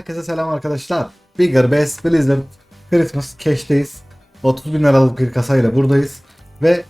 Herkese selam arkadaşlar. Bigger Bass Blizzard Christmas Cash'teyiz. 30 bin liralık bir kasayla buradayız. Ve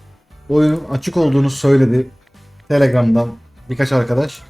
oyunun açık olduğunu söyledi Telegram'dan birkaç arkadaş.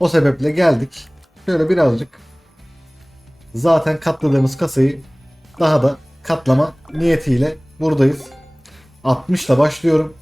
O sebeple geldik. Şöyle birazcık zaten katladığımız kasayı daha da katlama niyetiyle buradayız. 60 ile başlıyorum.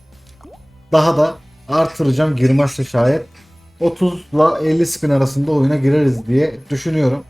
Daha da artıracağım girmezse şayet. 30 ile 50 spin arasında oyuna gireriz diye düşünüyorum.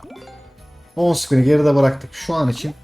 10 spin'i geride bıraktık şu an için.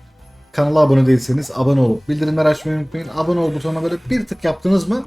Kanala abone değilseniz abone olup bildirimleri açmayı unutmayın. Abone ol butonuna böyle bir tık yaptınız mı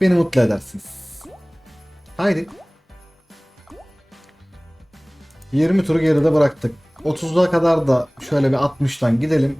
beni mutlu edersiniz. Haydi. 20 turu geride bıraktık. 30'a kadar da şöyle bir 60'tan gidelim.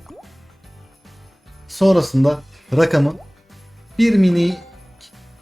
Sonrasında rakamı bir mini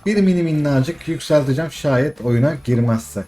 bir mini minnacık yükselteceğim şayet oyuna girmezse.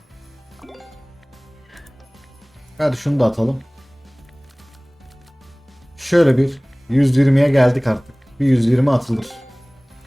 Hadi şunu da atalım. Şöyle bir 120'ye geldik artık. Bir 120 atılır.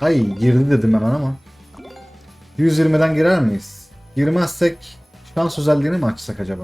Ay girdi dedim hemen ama. 120'den girer miyiz? Girmezsek şans özelliğini mi açsak acaba?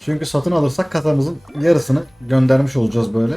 Çünkü satın alırsak kasamızın yarısını göndermiş olacağız böyle.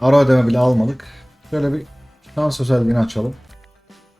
Ara ödeme bile almadık. Şöyle bir şans özelliğini açalım.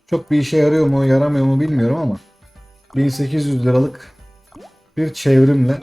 Çok bir işe yarıyor mu yaramıyor mu bilmiyorum ama 1800 liralık bir çevrimle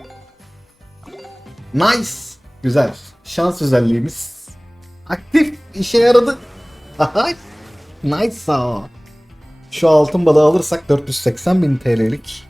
Nice! Güzel. Şans özelliğimiz aktif işe yaradı. Nice. Şu altın balığı alırsak 480 bin TL'lik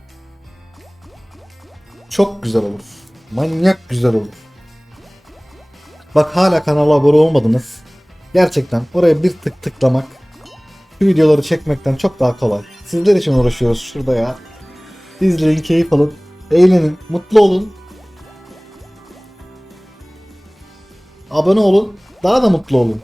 çok güzel olur. Manyak güzel olur. Bak hala kanala abone olmadınız. Gerçekten oraya bir tık tıklamak şu videoları çekmekten çok daha kolay. Sizler için uğraşıyoruz şurada ya. İzleyin, keyif alın, eğlenin, mutlu olun. Abone olun, daha da mutlu olun.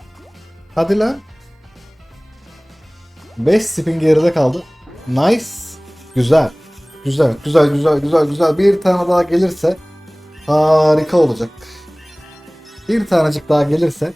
Hadi lan. 5 spin geride kaldı. Nice. Güzel. Güzel, güzel, güzel, güzel, güzel. Bir tane daha gelirse harika olacak. Bir tanecik daha gelirse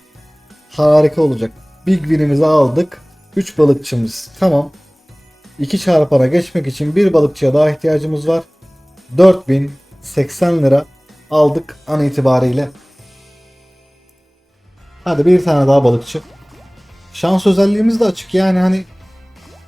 harika olacak. Big win'imizi aldık. 3 balıkçımız tamam. 2 çarpana geçmek için bir balıkçıya daha ihtiyacımız var. 4080 lira aldık an itibariyle. Hadi bir tane daha balıkçı. Şans özelliğimiz de açık yani hani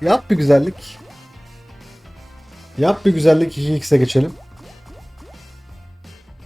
yap bir güzellik. Yap bir güzellik 2x'e geçelim.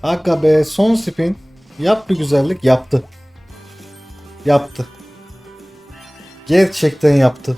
Aga son spin. Yap bir güzellik yaptı. Yaptı. Gerçekten yaptı.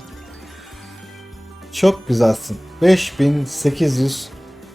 Çok güzelsin.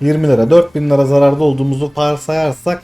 5820 lira. 4000 lira zararda olduğumuzu varsayarsak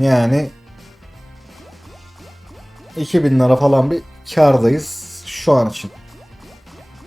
yani 2000 lira falan bir kardayız şu an için.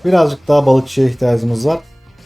Birazcık daha balıkçıya ihtiyacımız var.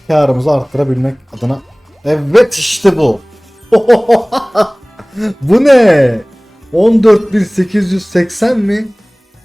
Karımızı arttırabilmek adına. Evet işte bu. bu ne? 14.880 mi?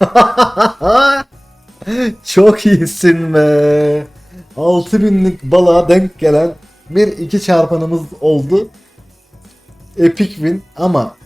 Çok iyisin be. 6000'lik balığa denk gelen bir iki çarpanımız oldu. Epic win ama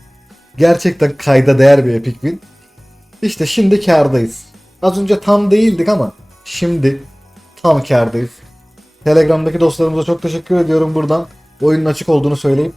gerçekten kayda değer bir epic win. İşte şimdi kardayız. Az önce tam değildik ama şimdi tam kardayız. Telegram'daki dostlarımıza çok teşekkür ediyorum buradan. Oyunun açık olduğunu söyleyip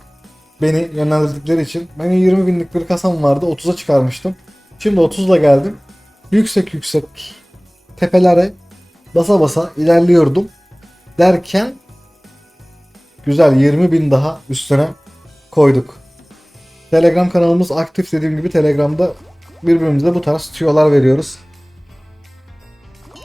beni yönlendirdikleri için. Benim 20 binlik bir kasam vardı. 30'a çıkarmıştım. Şimdi 30'la geldim. Yüksek yüksek tepelere basa basa ilerliyordum. Derken güzel 20 bin daha üstüne koyduk. Telegram kanalımız aktif dediğim gibi Telegram'da birbirimize bu tarz tüyolar veriyoruz.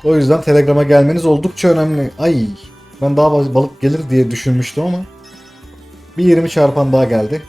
O yüzden Telegram'a gelmeniz oldukça önemli. Ay ben daha balık gelir diye düşünmüştüm ama bir 20 çarpan daha geldi.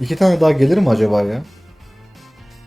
İki tane daha gelir mi acaba ya?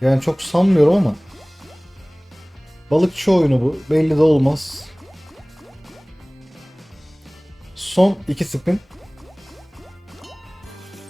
Yani çok sanmıyorum ama. Balıkçı oyunu bu. Belli de olmaz. Son iki spin.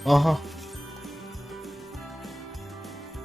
Aha.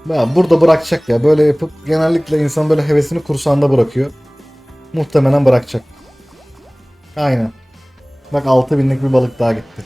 Ya burada bırakacak ya. Böyle yapıp genellikle insan böyle hevesini kursağında bırakıyor. Muhtemelen bırakacak. Aynen. Bak 6000'lik bir balık daha gitti.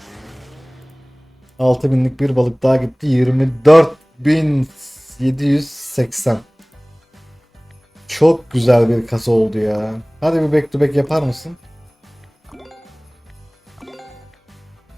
6000'lik bir balık daha gitti. 24780. Çok güzel bir kasa oldu ya. Hadi bir back to back yapar mısın?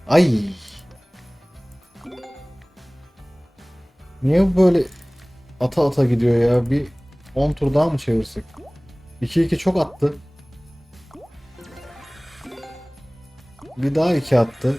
Ay. Niye böyle ata ata gidiyor ya? Bir 10 tur daha mı çevirsek? 2-2 çok attı. Bir daha 2 attı.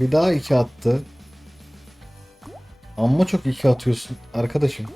Bir daha 2 attı. Amma çok 2 atıyorsun arkadaşım.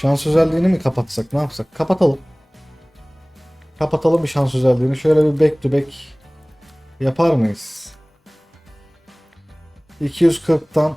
Şans özelliğini mi kapatsak ne yapsak? Kapatalım. Kapatalım bir şans özelliğini. Şöyle bir back to back yapar mıyız? 240'tan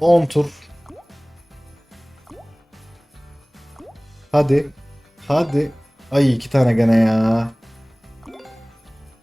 10 tur. Hadi. Hadi. Ay iki tane gene ya.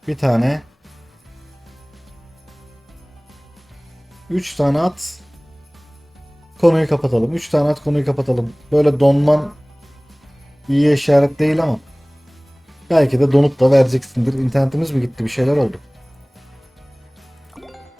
Bir tane. Üç tane at. Konuyu kapatalım. Üç tane at konuyu kapatalım. Böyle donman iyi işaret değil ama. Belki de donup da vereceksindir. İnternetimiz mi gitti? Bir şeyler oldu.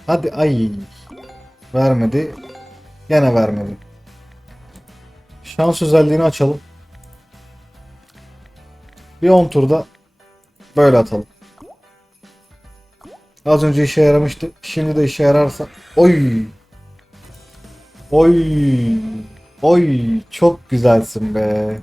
Hadi ay. Vermedi. Gene vermedi. Şans özelliğini açalım. Bir 10 turda böyle atalım. Az önce işe yaramıştı. Şimdi de işe yararsa. Oy. Oy. Oy. Çok güzelsin be.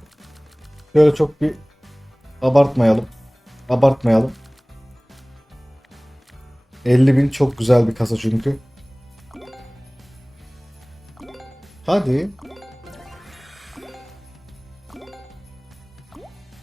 Böyle çok bir abartmayalım. Abartmayalım. 50 bin çok güzel bir kasa çünkü. Hadi.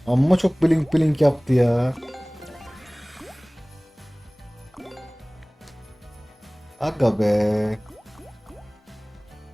Amma çok blink blink yaptı ya. Aga be.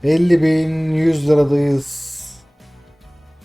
50 bin 100 liradayız.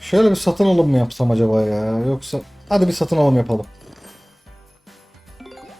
Şöyle bir satın alım mı yapsam acaba ya? Yoksa hadi bir satın alım yapalım.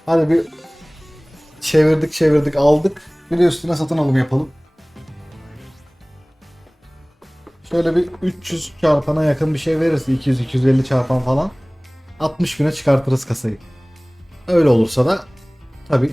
Hadi bir çevirdik çevirdik aldık. Bir de üstüne satın alım yapalım. Şöyle bir 300 çarpana yakın bir şey verirse 200-250 çarpan falan 60 bine çıkartırız kasayı. Öyle olursa da tabi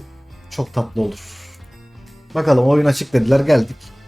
çok tatlı olur. Bakalım oyun açık dediler geldik.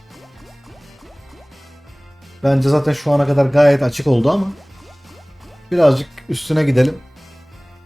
Bence zaten şu ana kadar gayet açık oldu ama birazcık üstüne gidelim.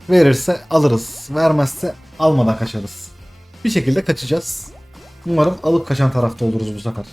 Verirse alırız. Vermezse almadan kaçarız. Bir şekilde kaçacağız. Umarım alıp kaçan tarafta oluruz bu sefer.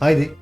Haydi.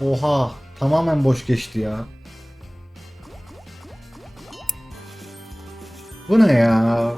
Oha. Tamamen boş geçti ya. Bu ne ya?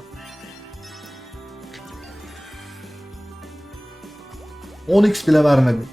X bile vermedi.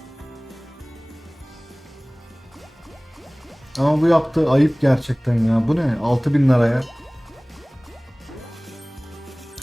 Ama bu yaptığı ayıp gerçekten ya. Bu ne? 6000 liraya.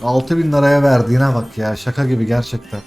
6000 liraya verdiğine bak ya. Şaka gibi gerçekten.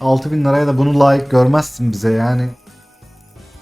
6000 liraya da bunu layık görmezsin bize yani.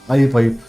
Ayıp ayıp.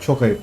Çok ayıp.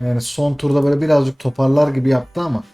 Yani son turda böyle birazcık toparlar gibi yaptı ama.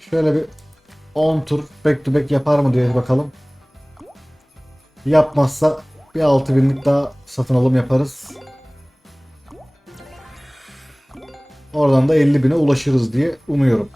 Şöyle bir 10 tur back to back yapar mı diye bakalım. Yapmazsa bir 6000'lik daha satın alım yaparız. Oradan da 50 bine ulaşırız diye umuyorum.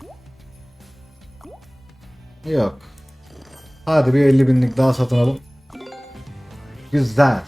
Yok. Hadi bir 50 binlik daha satın alım. Güzel.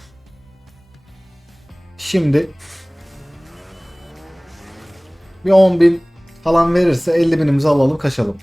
Şimdi bir 10 bin falan verirse 50 binimizi alalım kaçalım.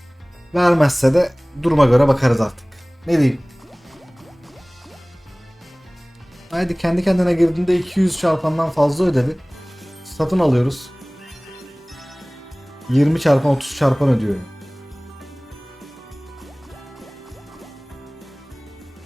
Vermezse de duruma göre bakarız artık. Ne diyeyim? Haydi kendi kendine girdiğinde 200 çarpandan fazla ödedi. Satın alıyoruz. 20 çarpan 30 çarpan ödüyor.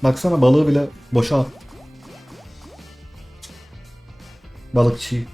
Baksana balığı bile boşa at. Balıkçı.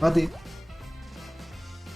Hadi.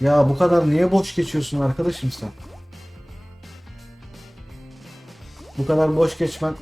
Ya bu kadar niye boş geçiyorsun arkadaşım sen? Bu kadar boş geçmen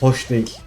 hoş değil.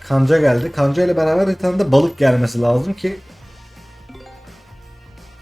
Kanca geldi. Kanca ile beraber bir tane de balık gelmesi lazım ki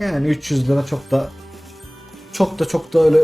yani 300 lira çok da çok da çok da öyle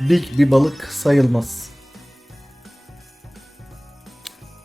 big bir balık sayılmaz.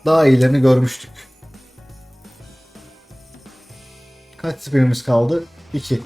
Daha iyilerini görmüştük. Kaç spinimiz kaldı? 2.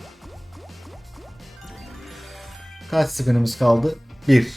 Kaç spinimiz kaldı? 1.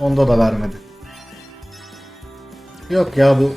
Onda da vermedi. Yok ya bu.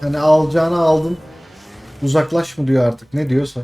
Hani alacağını aldın. Uzaklaş mı diyor artık ne diyorsa.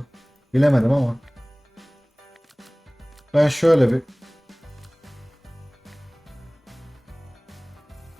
Bilemedim ama. Ben şöyle bir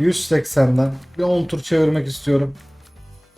180'den bir 10 tur çevirmek istiyorum.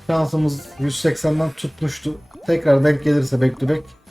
Şansımız 180'den tutmuştu. Tekrar denk gelirse back to back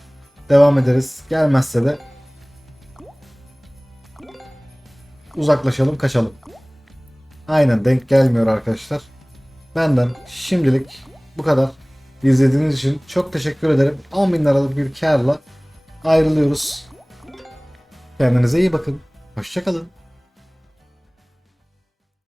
devam ederiz. Gelmezse de uzaklaşalım kaçalım. Aynen denk gelmiyor arkadaşlar. Benden şimdilik bu kadar. İzlediğiniz için çok teşekkür ederim. 10 bin liralık bir karla ayrılıyoruz. Kendinize iyi bakın. Hoşçakalın.